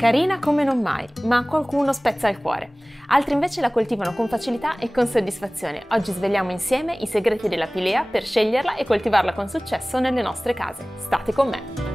Carina come non mai, ma qualcuno spezza il cuore. Altri invece la coltivano con facilità e con soddisfazione. Oggi svegliamo insieme i segreti della pilea per sceglierla e coltivarla con successo nelle nostre case. State con me!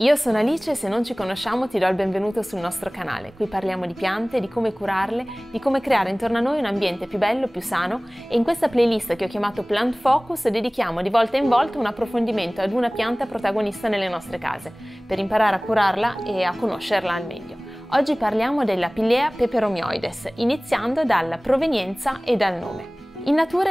Io sono Alice e se non ci conosciamo ti do il benvenuto sul nostro canale. Qui parliamo di piante, di come curarle, di come creare intorno a noi un ambiente più bello, più sano e in questa playlist che ho chiamato Plant Focus dedichiamo di volta in volta un approfondimento ad una pianta protagonista nelle nostre case, per imparare a curarla e a conoscerla al meglio. Oggi parliamo della Pilea peperomioides, iniziando dalla provenienza e dal nome. In natura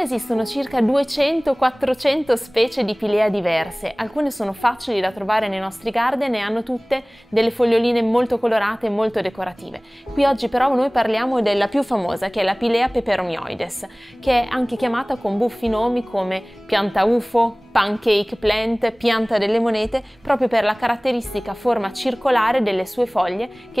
esistono circa 200-400 specie di pilea diverse, alcune sono facili da trovare nei nostri garden e hanno tutte delle foglioline molto colorate e molto decorative. Qui oggi però noi parliamo della più famosa che è la Pilea peperomioides, che è anche chiamata con buffi nomi come pianta UFO, pancake plant, pianta delle monete, proprio per la caratteristica forma circolare delle sue foglie che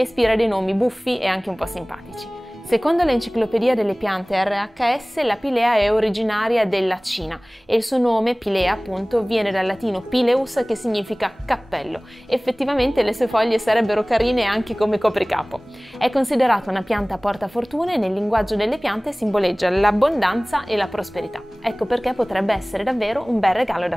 ispira dei nomi buffi e anche un po' simpatici. Secondo l'Enciclopedia delle piante RHS, la pilea è originaria della Cina e il suo nome, pilea appunto, viene dal latino pileus che significa cappello. Effettivamente le sue foglie sarebbero carine anche come copricapo. È considerata una pianta portafortuna e nel linguaggio delle piante simboleggia l'abbondanza e la prosperità. Ecco perché potrebbe essere davvero un bel regalo da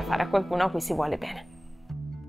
fare a qualcuno a cui si vuole bene.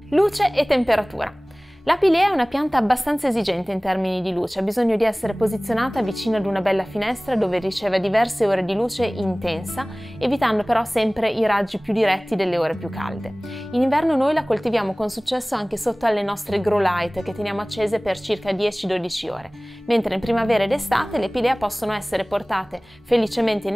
Luce e temperatura. La pilea è una pianta abbastanza esigente in termini di luce, ha bisogno di essere posizionata vicino ad una bella finestra dove riceve diverse ore di luce intensa, evitando però sempre i raggi più diretti delle ore più calde. In inverno noi la coltiviamo con successo anche sotto alle nostre grow light che teniamo accese per circa 10-12 ore, mentre in primavera ed estate le pilea possono essere portate felicemente in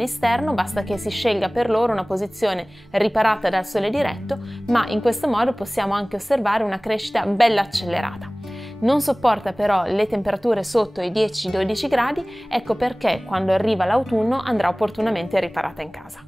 esterno, basta che si scelga per loro una posizione riparata dal sole diretto, ma in questo modo possiamo anche osservare una crescita bella accelerata accelerata. Non sopporta però le temperature sotto i 10-12 gradi, ecco perché quando arriva l'autunno andrà opportunamente riparata in casa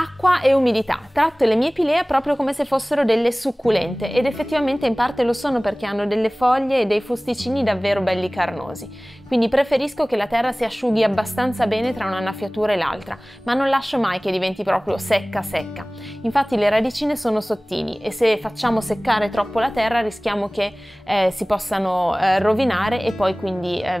acqua e umidità. Tratto le mie pilee proprio come se fossero delle succulente ed effettivamente in parte lo sono perché hanno delle foglie e dei fusticini davvero belli carnosi. Quindi preferisco che la terra si asciughi abbastanza bene tra un'annaffiatura e l'altra, ma non lascio mai che diventi proprio secca secca. Infatti le radicine sono sottili e se facciamo seccare troppo la terra rischiamo che eh, si possano eh, rovinare e poi quindi eh,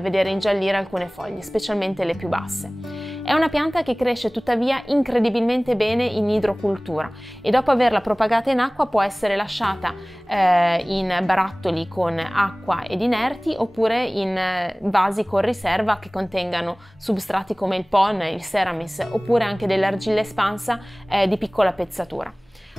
vedere ingiallire alcune foglie, specialmente le più basse. È una pianta che cresce tuttavia incredibilmente bene in idrocultura e dopo averla propagata in acqua può essere lasciata eh, in barattoli con acqua ed inerti oppure in eh, vasi con riserva che contengano substrati come il PON, il Ceramis oppure anche dell'argilla espansa eh, di piccola pezzatura.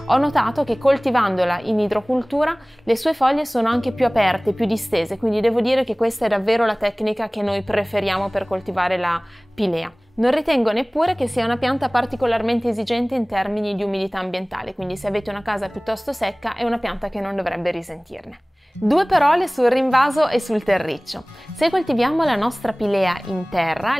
Ho notato che coltivandola in idrocultura le sue foglie sono anche più aperte, più distese, quindi devo dire che questa è davvero la tecnica che noi preferiamo per coltivare la pilea. Non ritengo neppure che sia una pianta particolarmente esigente in termini di umidità ambientale, quindi se avete una casa piuttosto secca è una pianta che non dovrebbe risentirne. Due parole sul rinvaso e sul terriccio. Se coltiviamo la nostra pilea in terra,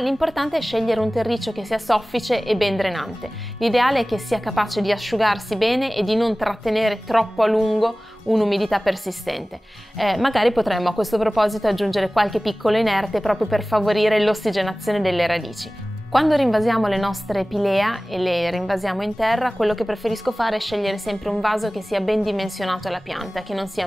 l'importante è scegliere un terriccio che sia soffice e ben drenante. L'ideale è che sia capace di asciugarsi bene e di non trattenere troppo a lungo un'umidità persistente. Eh, magari potremmo a questo proposito aggiungere qualche piccolo inerte proprio per favorire l'ossigenazione delle radici. Quando rinvasiamo le nostre pilea e le rinvasiamo in terra, quello che preferisco fare è scegliere sempre un vaso che sia ben dimensionato alla pianta, che non sia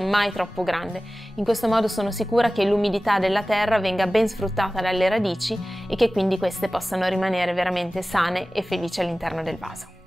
mai troppo grande. In questo modo sono sicura che l'umidità della terra venga ben sfruttata dalle radici e che quindi queste possano rimanere veramente sane e felici all'interno del vaso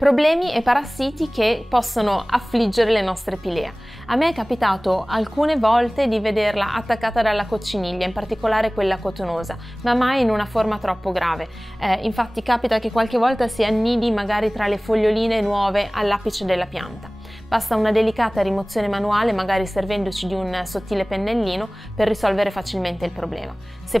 problemi e parassiti che possono affliggere le nostre pilea. A me è capitato alcune volte di vederla attaccata dalla cocciniglia, in particolare quella cotonosa, ma mai in una forma troppo grave. Eh, infatti capita che qualche volta si annidi magari tra le foglioline nuove all'apice della pianta. Basta una delicata rimozione manuale, magari servendoci di un sottile pennellino, per risolvere facilmente il problema. Se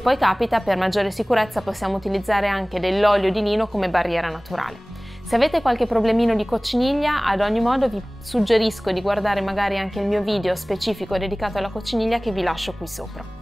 poi capita, per maggiore sicurezza possiamo utilizzare anche dell'olio di lino come barriera naturale. Se avete qualche problemino di cocciniglia, ad ogni modo vi suggerisco di guardare magari anche il mio video specifico dedicato alla cocciniglia che vi lascio qui sopra.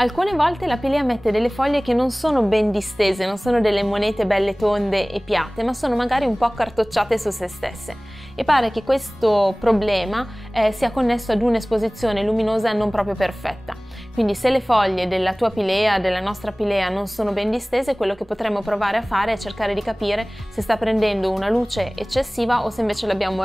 Alcune volte la pilea mette delle foglie che non sono ben distese, non sono delle monete belle tonde e piatte, ma sono magari un po' accartocciate su se stesse. E pare che questo problema eh, sia connesso ad un'esposizione luminosa non proprio perfetta. Quindi se le foglie della tua pilea, della nostra pilea non sono ben distese, quello che potremmo provare a fare è cercare di capire se sta prendendo una luce eccessiva o se invece l'abbiamo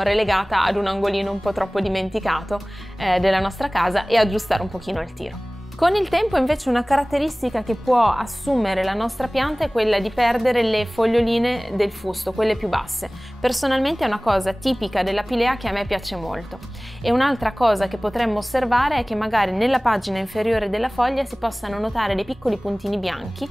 relegata ad un angolino un po' troppo dimenticato eh, della nostra casa e aggiustare un pochino il tiro. Con il tempo invece una caratteristica che può assumere la nostra pianta è quella di perdere le foglioline del fusto, quelle più basse. Personalmente è una cosa tipica della pilea che a me piace molto. E un'altra cosa che potremmo osservare è che magari nella pagina inferiore della foglia si possano notare dei piccoli puntini bianchi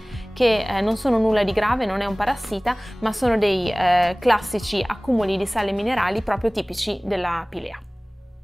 che eh, non sono nulla di grave, non è un parassita, ma sono dei eh, classici accumuli di sale minerali proprio tipici della pilea.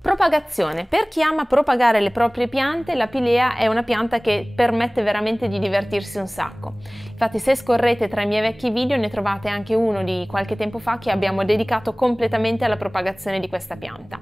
Propagazione. Per chi ama propagare le proprie piante, la pilea è una pianta che permette veramente di divertirsi un sacco. Infatti se scorrete tra i miei vecchi video ne trovate anche uno di qualche tempo fa che abbiamo dedicato completamente alla propagazione di questa pianta.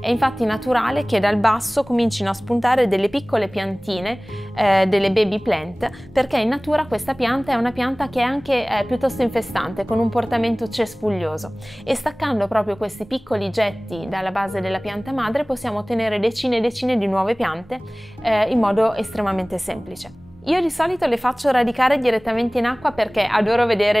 È infatti naturale che dal basso comincino a spuntare delle piccole piantine, eh, delle baby plant, perché in natura questa pianta è una pianta che è anche eh, piuttosto infestante, con un portamento cespuglioso e staccando proprio questi piccoli getti dalla base della pianta madre possiamo ottenere decine e decine di nuove piante eh, in modo estremamente semplice. Io di solito le faccio radicare direttamente in acqua perché adoro vedere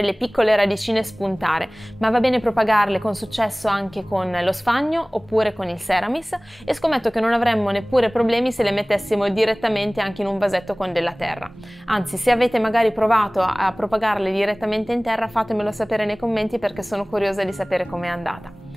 le piccole radicine spuntare, ma va bene propagarle con successo anche con lo sfagno oppure con il Ceramis e scommetto che non avremmo neppure problemi se le mettessimo direttamente anche in un vasetto con della terra. Anzi, se avete magari provato a propagarle direttamente in terra, fatemelo sapere nei commenti perché sono curiosa di sapere com'è andata.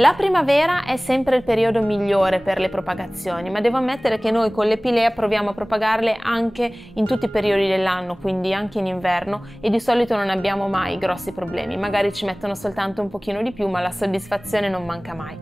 La primavera è sempre il periodo migliore per le propagazioni, ma devo ammettere che noi con le pilea proviamo a propagarle anche in tutti i periodi dell'anno, quindi anche in inverno e di solito non abbiamo mai grossi problemi, magari ci mettono soltanto un pochino di più, ma la soddisfazione non manca mai.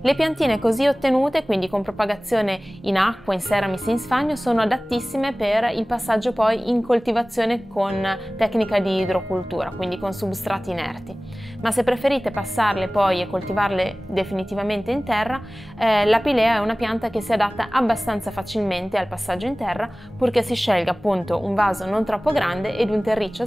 Le piantine così ottenute, quindi con propagazione in acqua, in ceramis, in sfagno, sono adattissime per il passaggio poi in coltivazione con tecnica di idrocultura, quindi con substrati inerti. Ma se preferite passarle poi e coltivarle definitivamente in terra, eh, la pilea è una pianta che si adatta abbastanza facilmente al passaggio in terra purché si scelga appunto un vaso non troppo grande ed un terriccio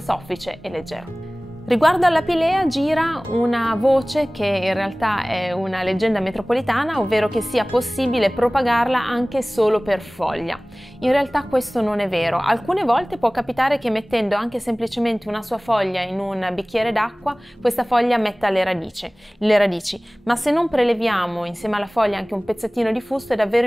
soffice e leggero. Riguardo alla pilea gira una voce che in realtà è una leggenda metropolitana, ovvero che sia possibile propagarla anche solo per foglia. In realtà questo non è vero. Alcune volte può capitare che mettendo anche semplicemente una sua foglia in un bicchiere d'acqua, questa foglia metta le radici, le radici. Ma se non preleviamo insieme alla foglia anche un pezzettino di fusto, è davvero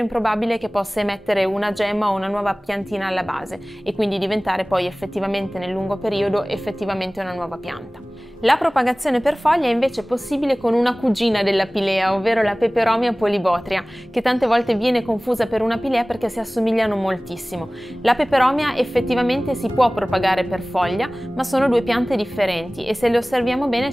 improbabile che possa emettere una gemma o una nuova piantina alla base e quindi diventare poi effettivamente nel lungo periodo effettivamente una nuova pianta pianta. La propagazione per foglia è invece possibile con una cugina della pilea, ovvero la peperomia polibotria, che tante volte viene confusa per una pilea perché si assomigliano moltissimo. La peperomia effettivamente si può propagare per foglia, ma sono due piante differenti e se le osserviamo bene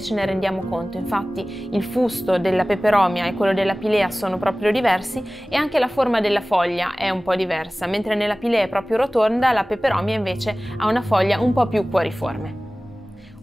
ce ne rendiamo conto. Infatti il fusto della peperomia e quello della pilea sono proprio diversi e anche la forma della foglia è un po' diversa, mentre nella pilea è proprio rotonda, la peperomia invece ha una foglia un po' più cuoriforme.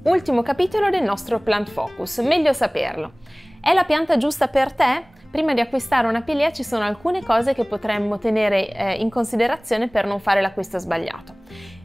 Ultimo capitolo del nostro Plant Focus, meglio saperlo. È la pianta giusta per te? Prima di acquistare una pilea ci sono alcune cose che potremmo tenere eh, in considerazione per non fare l'acquisto sbagliato.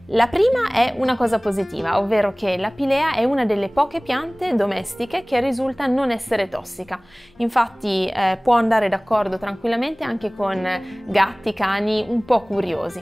La prima è una cosa positiva, ovvero che la pilea è una delle poche piante domestiche che risulta non essere tossica. Infatti eh, può andare d'accordo tranquillamente anche con gatti, cani un po' curiosi.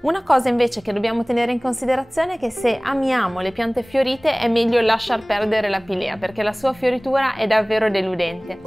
Una cosa invece che dobbiamo tenere in considerazione è che se amiamo le piante fiorite è meglio lasciar perdere la pilea perché la sua fioritura è davvero deludente.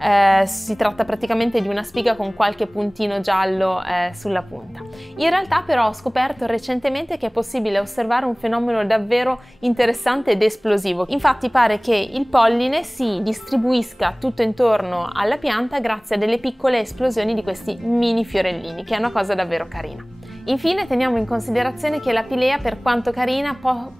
Eh, si tratta praticamente di una spiga con qualche puntino giallo eh, sulla punta. In realtà però ho scoperto recentemente che è possibile osservare un fenomeno davvero interessante ed esplosivo. Infatti pare che il polline si distribuisca tutto intorno alla pianta grazie a delle piccole esplosioni di questi mini fiorellini, che è una cosa davvero carina. Infine teniamo in considerazione che la pilea, per quanto carina, po-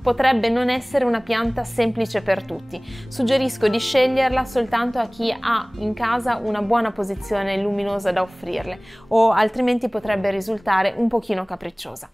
potrebbe non essere una pianta semplice per tutti. Suggerisco di sceglierla soltanto a chi ha in casa una buona posizione luminosa da offrirle, o altrimenti potrebbe risultare un pochino capricciosa.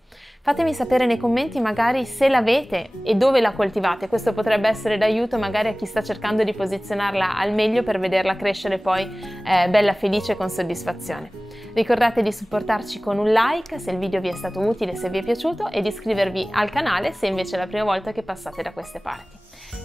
Fatemi sapere nei commenti magari se l'avete e dove la coltivate, questo potrebbe essere d'aiuto magari a chi sta cercando di posizionarla al meglio per vederla crescere poi eh, bella felice con soddisfazione. Ricordate di supportarci con un like se il video vi è stato utile, se vi è piaciuto e di iscrivervi al canale se invece è la prima volta che passate da queste parti.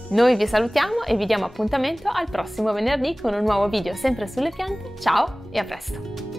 Noi vi salutiamo e vi diamo appuntamento al prossimo venerdì con un nuovo video sempre sulle piante. Ciao e a presto!